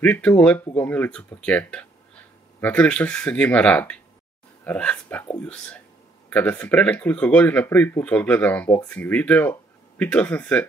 Vidite ovu lepu gomilicu paketa. Znate li šta se sa njima radi? Raspakuju se. Kada sam pre nekoliko godina prvi put odgledao unboxing video, pitao sam se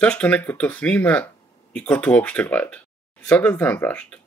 zašto neko to snima i ko to uopšte gleda. Sada znam zašto.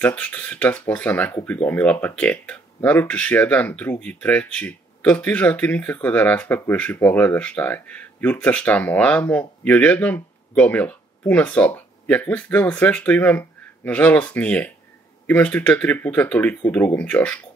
Zato što se čas posla nakupi gomila paketa. Naručiš jedan, drugi, treći, to stiže, a ti nikako da raspakuješ i pogledaš šta je. Jurcaš tamo amo i odjednom gomila, puna soba. I ako mislite da ovo sve što imam, nažalost nije. Imaš ti četiri puta toliko u drugom ćošku.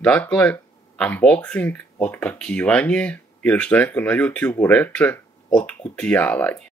Dakle, unboxing, otpakivanje, ili što neko na YouTube-u reče, otkutijavanje.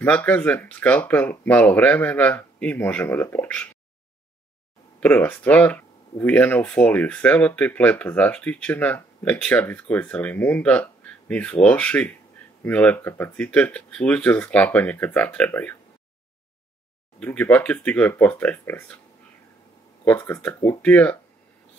Nakaze, skalpel, malo vremena i možemo da počnemo. Prva stvar, uvijena u foliju selotejp, lepo zaštićena, neki hard diskovi sa limunda, nisu loši, imaju lep kapacitet, služit će za sklapanje kad zatrebaju. Drugi paket stigao je Posta Expresso. Kockasta kutija,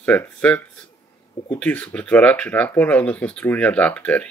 set set, u kutiji su pretvarači napona, odnosno strunji adapteri.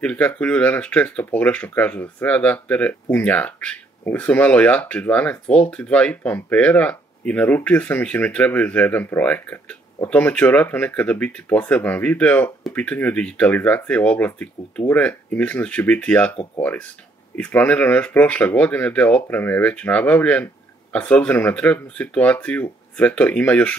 Ili kako ljudi danas često pogrešno kažu za sve adaptere, punjači. Ovi su malo jači, 12 V i 2,5 ampera i naručio sam ih jer mi trebaju za jedan projekat. O tome će vjerojatno nekada biti poseban video. U pitanju je digitalizacija u oblasti kulture i mislim da će biti jako korisno. Isplanirano još prošle godine, deo opreme je već nabavljen, a s obzirom na trenutnu situaciju, sve to ima još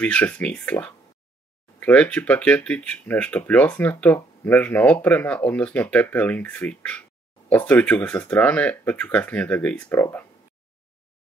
više smisla. Sledeći paketić, nešto pljosnato, mrežna oprema, odnosno TP-Link switch. Ostavit ću ga sa strane, pa ću kasnije da ga isprobam.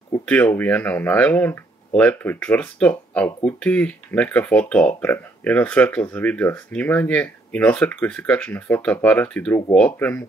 Kutija uvijena u najlon, lepo i čvrsto, a u kutiji neka foto oprema. Jedno svetlo za video snimanje i nosač koji se kače na fotoaparat i drugu opremu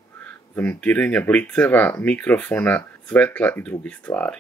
za montiranje bliceva, mikrofona, svetla i drugih stvari.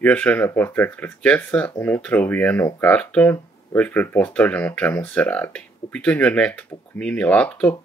Još jedna Post Express kesa, unutra uvijena u karton, već pretpostavljamo čemu se radi. U pitanju je netbook, mini laptop,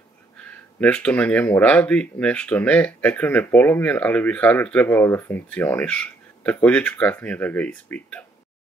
nešto na njemu radi, nešto ne, ekran je polomljen, ali bi hardware trebalo da funkcioniše. Takođe ću kasnije da ga ispitam.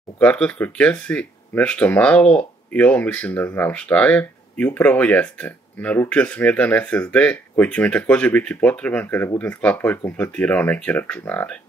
U kartonskoj kesi nešto malo i ovo mislim da znam šta je i upravo jeste. Naručio sam jedan SSD koji će mi takođe biti potreban kada budem sklapao i kompletirao neke računare.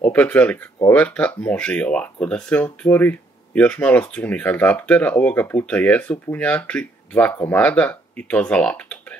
Opet velika koverta, može i ovako da se otvori. Još malo strunih adaptera, ovoga puta jesu punjači, dva komada i to za laptope.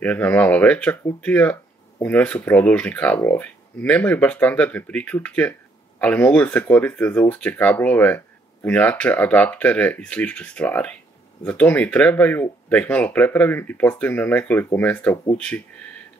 Jedna malo veća kutija, u njoj su produžni kablovi. Nemaju baš standardne priključke, ali mogu da se koriste za uske kablove, punjače, adaptere i slične stvari. Za to mi i trebaju da ih malo prepravim i postavim na nekoliko mesta u kući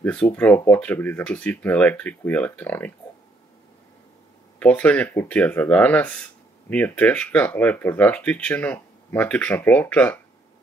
gde su upravo potrebni za sitnu elektriku i elektroniku. Poslednja kutija za danas nije teška, lepo zaštićeno, matična ploča,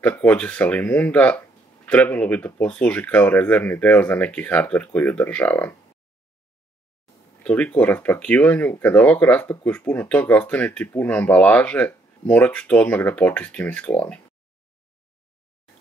takođe sa limunda, trebalo bi da posluži kao rezervni deo za neki hardware koji održavam toliko o raspakivanju, kada ovako raspakuješ puno toga, ostane ti puno ambalaže, morat ću to odmah da počistim i sklonim.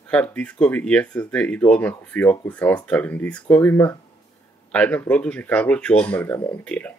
Hard diskovi i SSD idu odmah u fioku sa ostalim diskovima, a jedan produžni kabel ću odmah da montiram.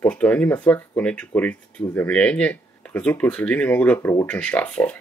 Pošto na njima svakako neću koristiti uzemljenje, kroz rupe u sredini mogu da provučem šrafove.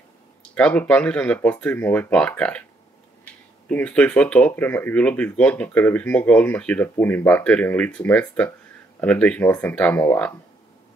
Kabel planiram da postavim ovaj plakar. Tu mi stoji foto oprema i bilo bi zgodno kada bih mogao odmah i da punim baterije na licu mesta, a ne da ih nosam tamo ovamo.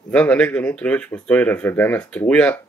Znam da negde unutra već postoji razvedena struja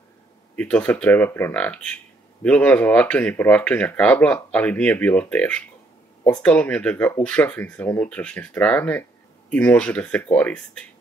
i to sad treba pronaći. Bilo je zavlačenje i provlačenja kabla, ali nije bilo teško. Ostalo mi je da ga ušafim sa unutrašnje strane i može da se koristi.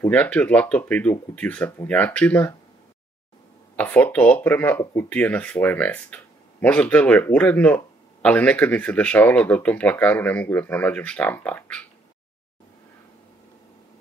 Punjači od laptopa idu u kutiju sa punjačima, a foto oprema u kutije na svoje mesto. Možda deluje uredno, ali nekad mi se dešavalo da u tom plakaru ne mogu da pronađem štampač.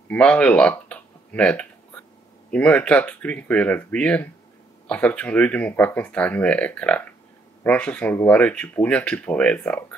Mali laptop, netbook. Imao je touchscreen koji je razbijen, a sad ćemo da vidimo u kakvom stanju je ekran. Pronašao sam odgovarajući punjač i povezao ga.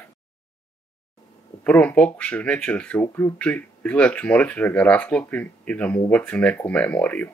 U prvom pokušaju neće da se uključi, izgleda ću morati da ga rasklopim i da mu ubacim neku memoriju.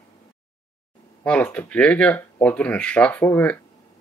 Malo strpljenja, odvrne šrafove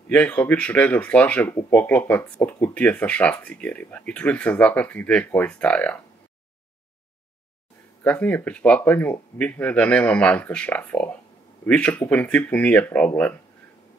Ja ih obično redom slažem u poklopac od kutije sa šafcigerima i trudim se da zapamtim gde je koji stajao. Kasnije pri sklapanju bitno je da nema manjka šrafova. Višak u principu nije problem,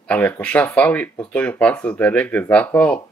ali ako šaf fali, postoji opasnost da je negde zapao,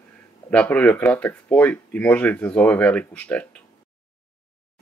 napravio kratak spoj i može da izazove veliku štetu.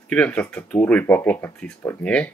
Skidam tastaturu i poklopac ispod nje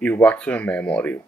i ubacujem memoriju.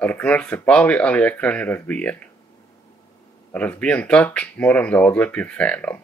Računar se pali, ali ekran je razbijen. Razbijen touch moram da odlepim fenom.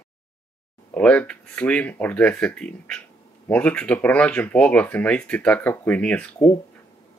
LED slim od 10 inč. Možda ću da pronađem po oglasima isti takav koji nije skup,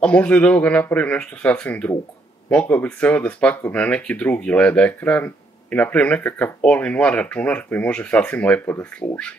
a možda i da ovoga napravim nešto sasvim drugo. Mogao bih se ovo da spakujem na neki drugi LED ekran i napravim nekakav all-in-one računar koji može sasvim lepo da služi.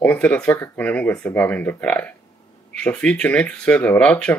Ovim sada svakako ne mogu da se bavim do kraja. Šafiće neću sve da vraćam,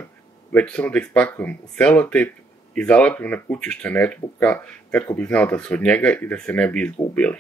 već samo da ih spakujem u selotejp i zalepim na kućište netbooka kako bih znao da su od njega i da se ne bi izgubili.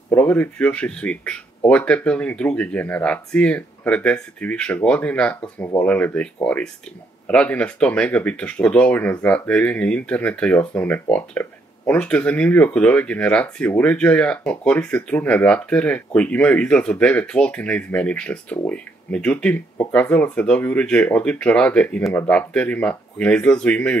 Proverit ću još i Switch. Ovo je TP-Link druge generacije, pre 10 i više godina, ako smo voleli da ih koristimo. Radi na 100 megabita što je dovoljno za deljenje interneta i osnovne potrebe. Ono što je zanimljivo kod ove generacije uređaja, koriste strune adaptere koji imaju izlaz od 9 V na izmenične struje. Međutim, pokazalo se da ovi uređaji odlično rade i na adapterima koji na izlazu imaju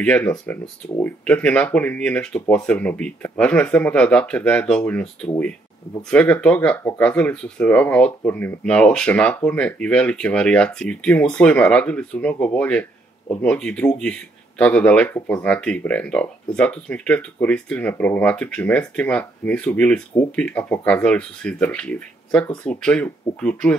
jednosmernu struju. Čak ni naponim nije nešto posebno bitan. Važno je samo da adapter daje dovoljno struje. Zbog svega toga pokazali su se veoma otporni na loše napone i velike varijacije i u tim uslovima radili su mnogo bolje od mnogih drugih tada daleko poznatijih brendova. Zato smo ih često koristili na problematičnim mestima, nisu bili skupi, a pokazali su se izdržljivi. U svakom slučaju, uključuje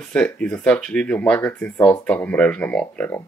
se i za Search Radio magazin sa ostalom mrežnom opremom.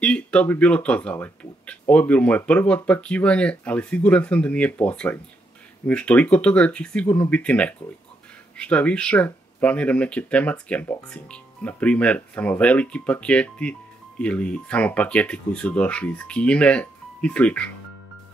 I to bi bilo to za ovaj put. Ovo je bilo moje prvo otpakivanje, ali siguran sam da nije poslednje. Imaš toliko toga da će ih sigurno biti nekoliko. Šta više, planiram neke tematske unboxinge. Naprimer, samo veliki paketi, ili samo paketi koji su došli iz Kine i slično.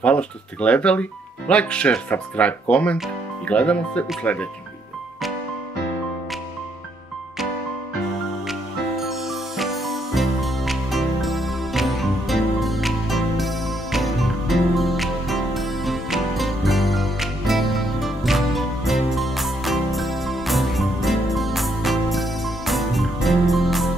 Hvala što ste gledali, like, share, subscribe, comment i gledamo se u sledećem.